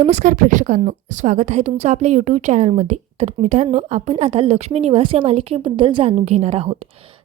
नमस्कार प्रेक्षकांनो स्वागत आहे तुमचं आपल्या यूट्यूब चॅनलमध्ये तर मित्रांनो आपण आता लक्ष्मी निवास या मालिकेबद्दल जाणून घेणार आहोत.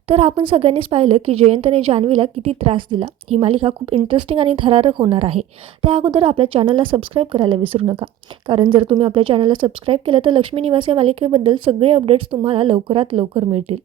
तर आपण सगळ्यांनीच पाहिलं की जयंतने जान्हवीला किती त्रास दिला. ही मालिका खूप इंटरेस्टिंग आणि थरारक होणार आहे. त्या अगोदर आपल्या चॅनलला सबस्क्राईब करायला विसरू नका. कारण जर तुम्ही आपल्या चॅनलला सबस्क्राईब केलं तर लक्ष्मी निवास या मालिकेबद्दल सगळे अपडेट्स तुम्हाला लवकरात लवकर मिळतील.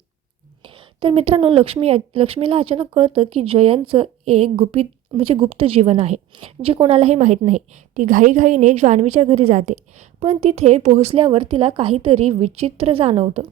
तर मित्रांनो लक्ष्मी लक्ष्मीला अचानक कळतं की जयंतचं एक गुपित म्हणजे गुप्त जीवन आहे जे कोणालाही माहीत नाही. ती घाईघाईने जान्हवीच्या घरी जाते पण तिथे पोहोचल्यावर तिला काहीतरी विचित्र जाणवतं.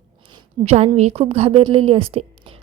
जान्हवी खूप घाबरलेली असते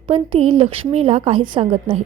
पण ती लक्ष्मीला काहीच सांगत नाही.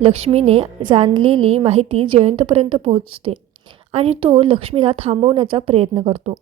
लक्ष्मीने जाणलेली माहिती जयंतपर्यंत पोहोचते आणि तो लक्ष्मीला थांबवण्याचा प्रयत्न करतो.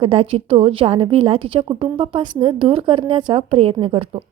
कदाचित तो जान्हवीला तिच्या कुटुंबापासून दूर करण्याचा प्रयत्न करतो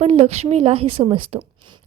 पण लक्ष्मीला हे समजतं.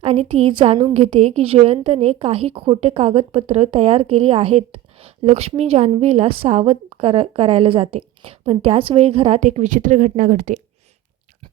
आणि ती जाणून घेते की जयंतने काही खोटे कागदपत्र तयार केली आहेत. लक्ष्मी जान्हवीला सावध करा करायला जाते पण त्याच वेळी घरात एक विचित्र घटना घडते.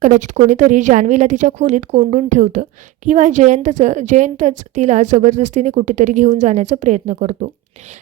कदाचित कोणीतरी जान्हवीला तिच्या खोलीत कोंडून ठेवतं किंवा जयंतचं जयंतच तिला जबरदस्तीने कुठेतरी घेऊन जाण्याचा प्रयत्न करतो.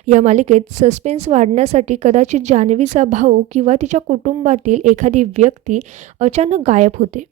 या मालिकेत सस्पेन्स वाढण्यासाठी कदाचित जान्हवीचा भाऊ किंवा तिच्या कुटुंबातील एखादी व्यक्ती अचानक गायब होते.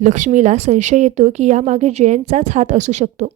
लक्ष्मीला संशय येतो की यामागे जयंतचाच हात असू शकतो.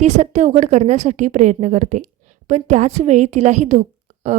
ती सत्य उघड करण्यासाठी प्रयत्न करते पण त्याचवेळी तिलाही धो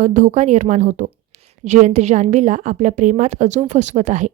धोका निर्माण होतो. जयंत जान्हवीला आपल्या प्रेमात अजून फसवत आहे.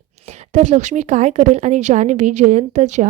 तर लक्ष्मी काय करेल आणि जान्हवी जयंतच्या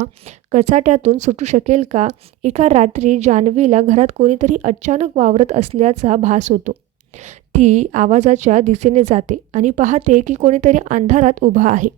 कचाट्यातून सुटू शकेल का? एका रात्री जान्हवीला घरात कोणीतरी अचानक वावरत असल्याचा भास होतो. ती आवाजाच्या दिशेने जाते आणि पाहते की कोणीतरी अंधारात उभा आहे.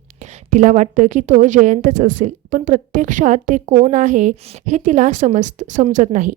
तिला वाटतं की तो जयंतच असेल पण प्रत्यक्षात ते कोण आहे हे तिला समजत समजत नाही.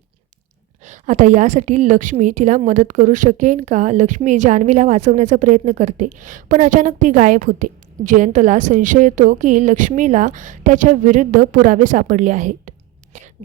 आता यासाठी लक्ष्मी तिला मदत करू शकेन का? लक्ष्मी जान्हवीला वाचवण्याचा प्रयत्न करते पण अचानक ती गायब होते. जयंतला संशय येतो की लक्ष्मीला त्याच्या विरुद्ध पुरावे सापडले आहेत.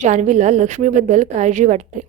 जान्हवीला लक्ष्मीबद्दल काळजी वाटते.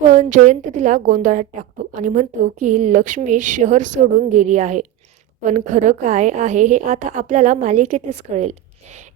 पण जयंत तिला गोंधळात टाकतो आणि म्हणतो की लक्ष्मी शहर सोडून गेली आहे. पण खरं काय आहे हे आता आपल्याला मालिकेतच कळेल.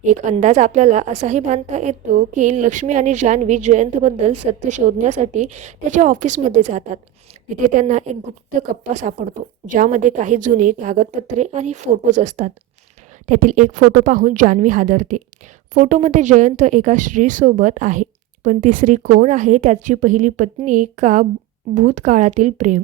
एक अंदाज आपल्याला असाही बांधता येतो की लक्ष्मी आणि जान्हवी जयंतबद्दल सत्य शोधण्यासाठी त्याच्या ऑफिसमध्ये जातात. तिथे त्यांना एक गुप्त कप्पा सापडतो ज्यामध्ये काही जुनी कागदपत्रे आणि फोटोज असतात. त्यातील एक फोटो पाहून जान्हवी हादरते. फोटोमध्ये जयंत एका स्त्रीसोबत आहे पण ती स्त्री कोण आहे त्याची पहिली पत्नी का भूतकाळातील प्रेम?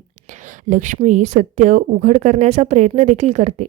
लक्ष्मी सत्य उघड करण्याचा प्रयत्न देखील करते.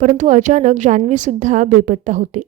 परंतु अचानक जान्हवीसुद्धा बेपत्ता होते.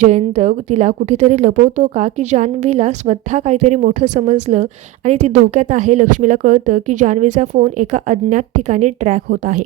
जयंत तिला कुठेतरी लपवतो का की जान्हवीला स्वतः काहीतरी मोठं समजलं आणि ती धोक्यात आहे लक्ष्मीला कळतं की जान्हवीचा फोन एका अज्ञात ठिकाणी ट्रॅक होत आहे.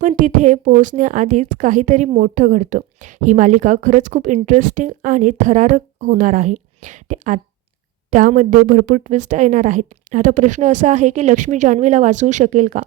पण तिथे पोहोचण्याआधीच काहीतरी मोठं घडतं. ही मालिका खरंच खूप इंटरेस्टिंग आणि थरारक होणार आहे. ते आत त्यामध्ये भरपूर ट्विस्ट येणार आहेत. आता प्रश्न असा आहे की लक्ष्मी जान्हवीला वाचवू शकेल का?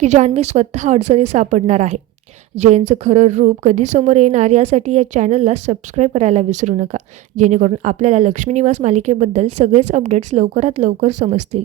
की जान्हवी स्वतः अडचणी सापडणार आहे? जयंतचं खरं रूप कधी समोर येणार यासाठी या चॅनलला सबस्क्राईब करायला विसरू नका. जेणेकरून आपल्याला लक्ष्मी निवास मालिकेबद्दल सगळेच अपडेट्स लवकरात लवकर समजतील.